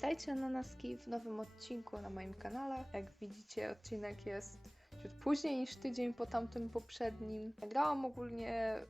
Witajcie Nanaski w nowym odcinku na moim kanale. Jak widzicie, odcinek jest ciut później niż tydzień po tamtym poprzednim. Nagrałam ogólnie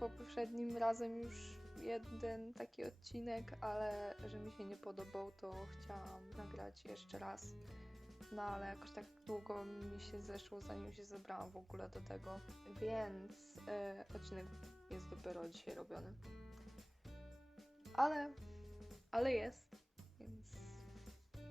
po poprzednim razem już jeden taki odcinek, ale że mi się nie podobał, to chciałam nagrać jeszcze raz. No ale jakoś tak długo mi się zeszło, zanim się zebrałam w ogóle do tego, więc e, odcinek jest dopiero dzisiaj robiony. Ale, ale jest,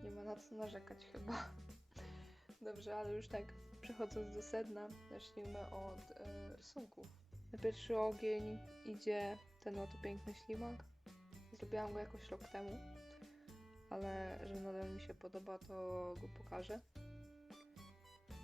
nie ma na co narzekać chyba. Dobrze, ale już tak przechodząc do sedna, zacznijmy od e, rysunków. Na pierwszy ogień idzie ten oto piękny ślimak. Zrobiłam go jakoś rok temu, ale że nadal mi się podoba, to go pokażę.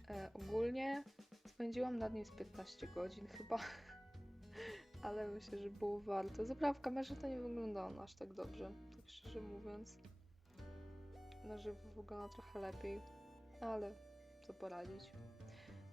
E, ogólnie spędziłam nad nim z 15 godzin chyba, ale myślę, że było warto. Zaprawdę w kamerze to nie wyglądało aż tak dobrze, tak szczerze mówiąc. Na żywo wygląda trochę lepiej, ale co poradzić.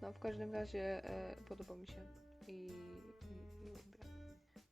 No w każdym razie e, podoba mi się i, i, i lubię.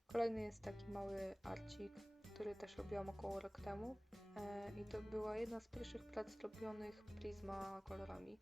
Kolejny jest taki mały arcik, który też robiłam około rok temu. E, I to była jedna z pierwszych prac robionych Prisma kolorami.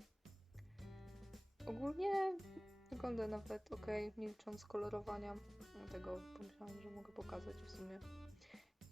Ogólnie wygląda nawet ok, nie licząc kolorowania. Dlatego pomyślałam, że mogę pokazać w sumie.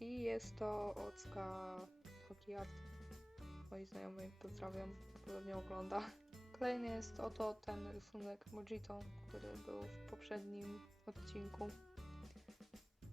I jest to Ocka Hockey Art. Moi znajomi pozdrawiam, pewnie ogląda. Kolejny jest oto ten rysunek Mojito, który był w poprzednim odcinku.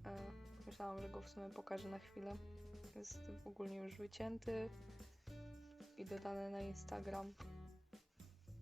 E, myślałam, że go w sumie pokażę na chwilę. Jest ogólnie już wycięty i dodany na Instagram.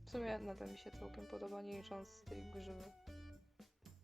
W sumie nadal mi się całkiem podoba, nie licząc tej grzywy.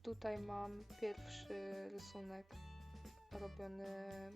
Tutaj mam pierwszy rysunek robiony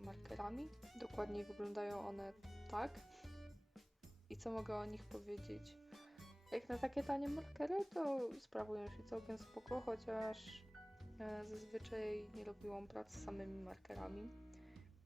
markerami. Dokładniej wyglądają one tak. I co mogę o nich powiedzieć? Jak na takie tanie markery, to sprawują się całkiem spoko, chociaż e, zazwyczaj nie robiłam prac z samymi markerami,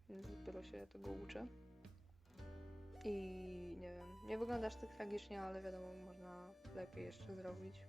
więc dopiero się tego uczę. I nie wiem, nie wygląda aż tak tragicznie, ale wiadomo, można lepiej jeszcze zrobić.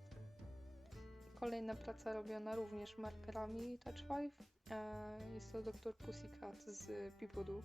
Kolejna praca robiona również markerami Touch 5. E, jest to Dr. Pussycat z Pipodu.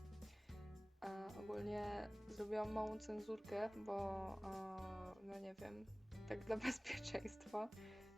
E, ogólnie zrobiłam małą cenzurkę, bo e, no nie wiem, tak dla bezpieczeństwa.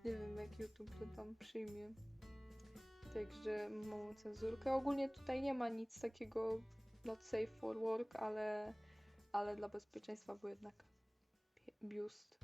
Nie wiem jak YouTube to tam przyjmie. Także małą cenzurkę. Ogólnie tutaj nie ma nic takiego not safe for work, ale, ale dla bezpieczeństwa był jednak biust.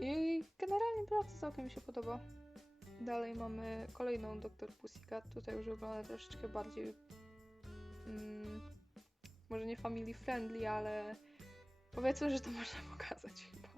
I generalnie praca całkiem mi się podoba. Dalej mamy kolejną Dr. Pussycat. Tutaj już wygląda troszeczkę bardziej mm, może nie family friendly, ale powiedzmy, że to można pokazać chyba.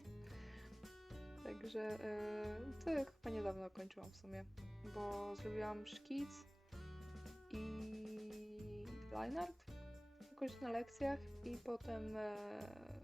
Także yy, to chyba niedawno kończyłam w sumie, bo zrobiłam szkic i line art jakoś na lekcjach i potem e,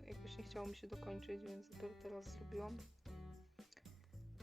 jakoś nie chciało mi się dokończyć, więc dopiero teraz zrobiłam.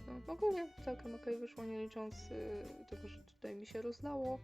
No, ogólnie całkiem ok wyszło, nie licząc y, tego, że tutaj mi się rozlało,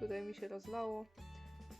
tutaj mi się rozlało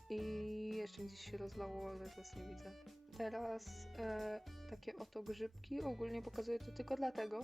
i jeszcze gdzieś się rozlało, ale teraz nie widzę. Teraz e, takie oto grzybki, ogólnie pokazuję to tylko dlatego,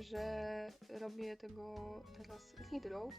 że robię tego teraz Lidrow.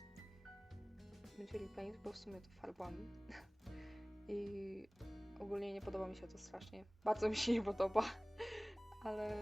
Będzie repaint, bo w sumie to farbami. I ogólnie nie podoba mi się to strasznie. Bardzo mi się nie podoba, ale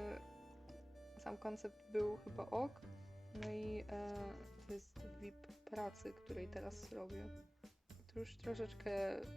sam koncept był chyba ok. No i e, to jest VIP pracy, której teraz robię. Już troszeczkę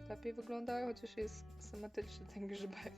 lepiej wygląda, chociaż jest symetryczny ten grzybek.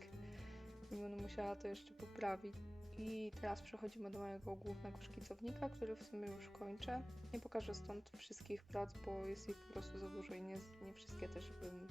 I będę musiała to jeszcze poprawić. I teraz przechodzimy do mojego głównego szkicownika, który w sumie już kończę. Nie pokażę stąd wszystkich prac, bo jest ich po prostu za dużo i nie, nie wszystkie też bym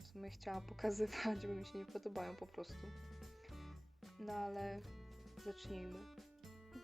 w sumie chciała pokazywać, bo mi się nie podobają po prostu. No ale zacznijmy.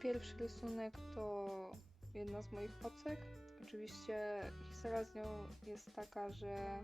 Pierwszy rysunek to jedna z moich ocek. Oczywiście historia z nią jest taka, że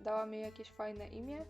dała mi jakieś fajne imię,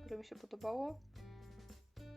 które mi się podobało,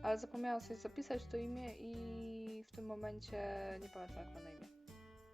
ale zapomniałam sobie zapisać to imię i w tym momencie nie pamiętam jak ma na imię.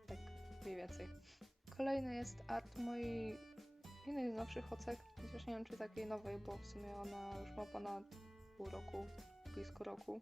Tak mniej więcej. Kolejny jest art mojej jednej z nowszych ocek, chociaż nie wiem czy takiej nowej, bo w sumie ona już ma ponad pół roku, blisko roku.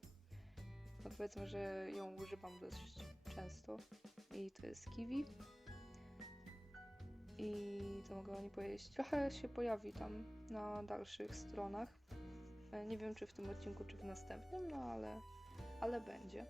No powiedzmy, że ją używam dość często. I to jest kiwi. I co mogę o niej powiedzieć? Trochę się pojawi tam na dalszych stronach. E, Nie wiem, czy w tym odcinku, czy w następnym, no ale, ale będzie.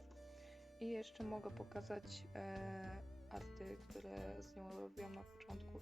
I jeszcze mogę pokazać e, arty, które z nią robiłam na początku.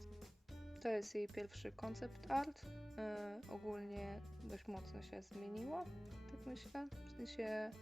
To jest jej pierwszy koncept art. E, ogólnie dość mocno się zmieniła, tak myślę. W sensie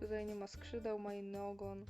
tutaj nie ma skrzydeł, ma inny ogon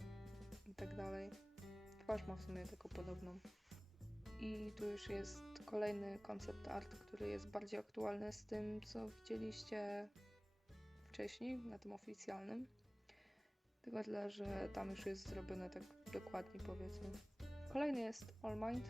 i tak dalej. Twarz ma w sumie taką podobną. I tu już jest kolejny koncept art, który jest bardziej aktualny z tym, co widzieliście wcześniej na tym oficjalnym. Tylko tyle, że tam już jest zrobione tak dokładnie powiedzmy. Kolejny jest All Mind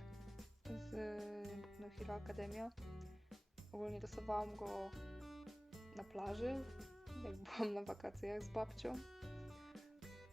z No Hero Academia. Ogólnie rysowałam go na plaży, jak byłam na wakacjach z babcią.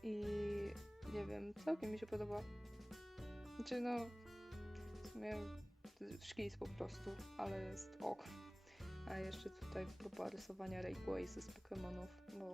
I nie wiem, całkiem mi się podoba. Znaczy no, sumie szkic po prostu, ale jest ok. A jeszcze tutaj próba rysowania Rayquazy z Pokémonów, bo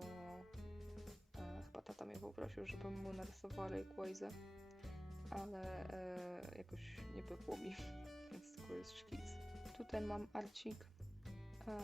e, chyba tata mnie poprosił, żebym mu narysowała Rayquazy, ale e, jakoś nie pykło mi, więc tylko jest szkic. Tutaj mam arcik e,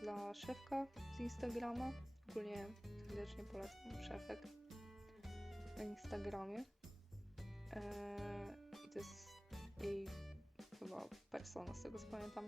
dla szefka z Instagrama. Ogólnie serdecznie polecam szefek na Instagramie. E, I to jest jej chyba persona, z tego co pamiętam.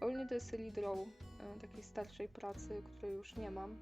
Ogólnie to jest lead row e, takiej starszej pracy, której już nie mam.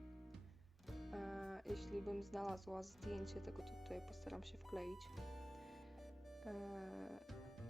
E, jeśli bym znalazła zdjęcie tego, to tutaj postaram się wkleić. E,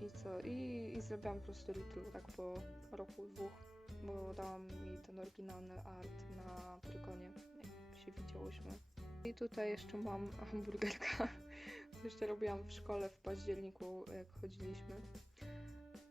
I co? I, I zrobiłam po prostu little tak po roku, dwóch, bo dałam mi ten oryginalny art na Prykonie, jak się widziałyśmy. I tutaj jeszcze mam hamburgerka. Jeszcze robiłam w szkole w październiku, jak chodziliśmy.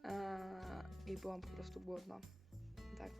Eee, I byłam po prostu głodna. Tak.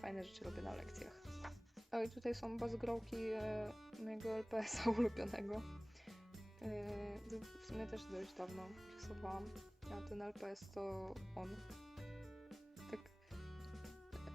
Fajne rzeczy robię na lekcjach. O i tutaj są bazgrołki e, mojego LPS-a ulubionego. E, to w sumie też dość dawno rysowałam. A ten LPS to on. Tak.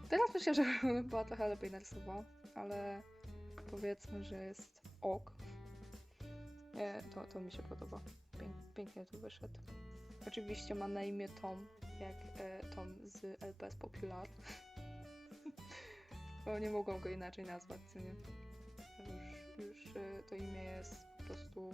Teraz myślę, że chyba trochę lepiej narysowała, ale powiedzmy, że jest ok. E, to, to mi się podoba. Pięk, pięknie tu wyszedł. Oczywiście ma na imię Tom, jak e, Tom z LPS Popular. Bo nie mogłam go inaczej nazwać, co nie? Już, już e, to imię jest po prostu...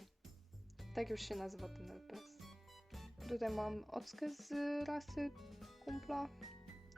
Tak już się nazywa ten LPS. Tutaj mam ockę z rasy kumpla,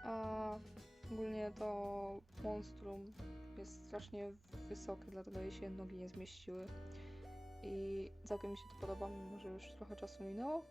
a ogólnie to monstrum jest strasznie wysokie, dlatego jej się nogi nie zmieściły. I całkiem mi się to podoba, mimo że już trochę czasu minęło.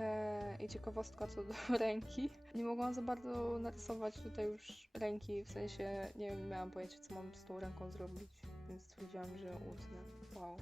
Eee, I ciekawostka co do ręki. Nie mogłam za bardzo narysować tutaj już ręki, w sensie nie wiem, miałam pojęcia co mam z tą ręką zrobić, więc stwierdziłam, że utnę. Wow.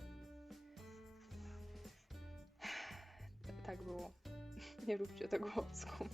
Tak było. Nie róbcie tego ocką.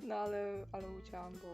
No ale, ale ucięłam, bo,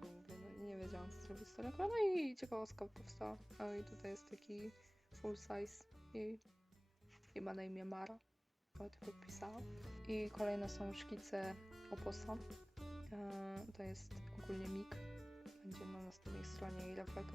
bo no, nie wiedziałam co zrobić z tą ręką. No i ciekawostka powstała. No i tutaj jest taki full size I ma na imię Mara. O, tylko pisałam. I kolejne są szkice oposa. E, to jest ogólnie mig. Będzie na następnej stronie i refek.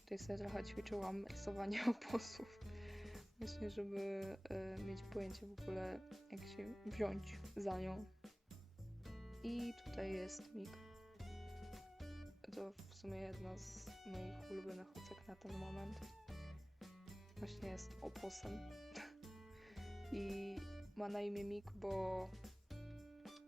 Tutaj sobie trochę ćwiczyłam rysowanie oposów. Właśnie, żeby e, mieć pojęcie w ogóle, jak się wziąć za nią. I tutaj jest mig. To w sumie jedna z moich ulubionych ocek na ten moment. Właśnie jest oposem. I ma na imię Mik, bo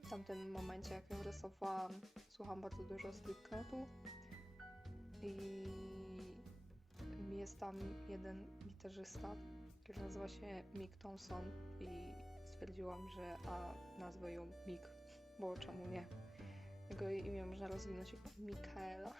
w tamtym momencie, jak ją rysowałam, słucham bardzo dużo Slipknotu i jest tam jeden gitarzysta, który nazywa się Mick Thompson i stwierdziłam, że a nazwę ją Mick, bo czemu nie? Jego imię można rozwinąć jako Mikaela.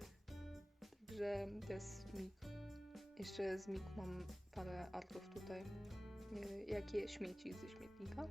Także to jest Mick. Jeszcze z Mick mam parę artów tutaj y, jakie śmieci ze śmietnika,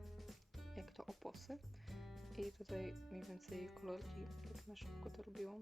jak to oposy. I tutaj mniej więcej kolorki, tak na szybko to robiłam.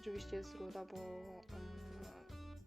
Oczywiście jest ruda, bo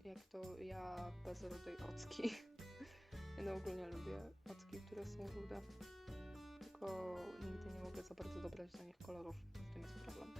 y, jak to ja bez rudej ocki. no ogólnie lubię ocki, które są rude. Tylko nigdy nie mogę za bardzo dobrać do nich kolorów. W tym jest problem.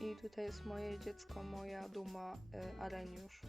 I tutaj jest moje dziecko, moja duma, y, Areniusz.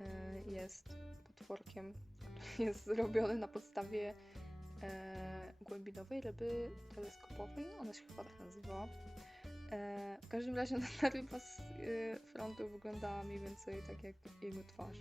Y, jest potworkiem, który jest zrobiony na podstawie e, głębinowej ryby teleskopowej, ona się chyba tak nazywała. E, w każdym razie ta ryba z e, frontu wyglądała mniej więcej tak jak jego twarz.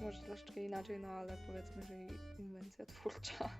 Może troszeczkę inaczej, no ale powiedzmy, że inwencja twórcza.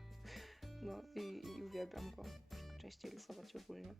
No i, i uwielbiam go. Częściej rysować ogólnie.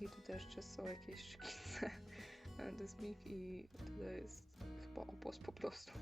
I tutaj jeszcze są jakieś szkice do Smith i tutaj jest chyba opos po prostu.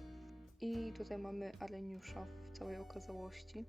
I tutaj mamy Areniusza w całej okazałości.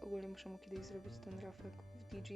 Ogólnie muszę mu kiedyś zrobić ten rafek w DG.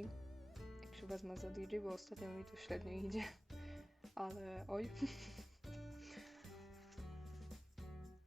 Jak się wezmę za DG, bo ostatnio mi to średnio idzie. Ale oj.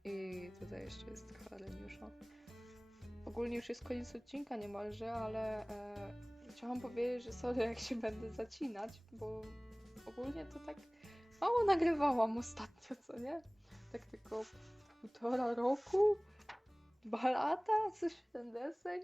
I tutaj jeszcze jest trochę Areniusza. Ogólnie już jest koniec odcinka niemalże, ale e, chciałam powiedzieć, że sorry jak się będę zacinać, bo ogólnie to tak mało nagrywałam ostatnio, co nie? Tak tylko półtora roku, dwa lata, coś w ten deseń.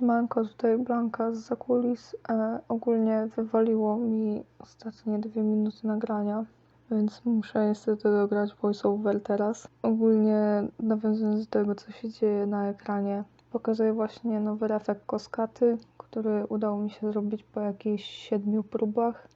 Manko tutaj Blanka z zakulis. E, ogólnie wywaliło mi ostatnie dwie minuty nagrania, więc muszę niestety dograć voiceover teraz. Ogólnie nawiązując do tego, co się dzieje na ekranie, pokazuję właśnie nowy efekt koskaty, który udało mi się zrobić po jakichś siedmiu próbach.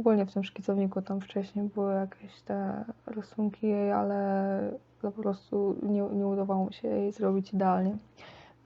Ogólnie w tym szkicowniku tam wcześniej były jakieś te rysunki jej, ale po prostu nie, nie udawało mi się jej zrobić idealnie.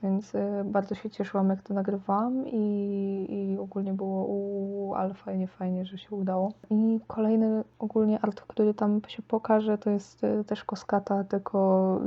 Więc y, bardzo się cieszyłam, jak to nagrywałam i, i ogólnie było u, ale fajnie, fajnie, że się udało. I kolejny ogólnie art, który tam się pokaże, to jest y, też koskata, tylko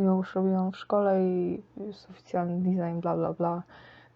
ją już robiłam w szkole i jest oficjalny design, bla, bla, bla.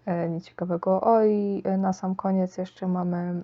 E, nic ciekawego. O i y, na sam koniec jeszcze mamy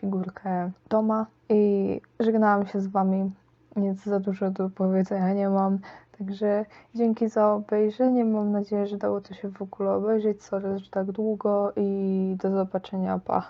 figurkę Toma i żegnałam się z Wami. Nic za dużo do powiedzenia nie mam. Także dzięki za obejrzenie. Mam nadzieję, że dało to się w ogóle obejrzeć. Sorry, że tak długo i do zobaczenia. Pa.